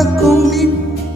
കാക്കക്കുമ്പിൻ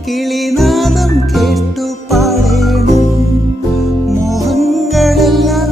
കിളിനാദം കേട്ടു പാടേണം. മോഹങ്ങളെല്ലാം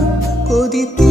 കൊതിത്തു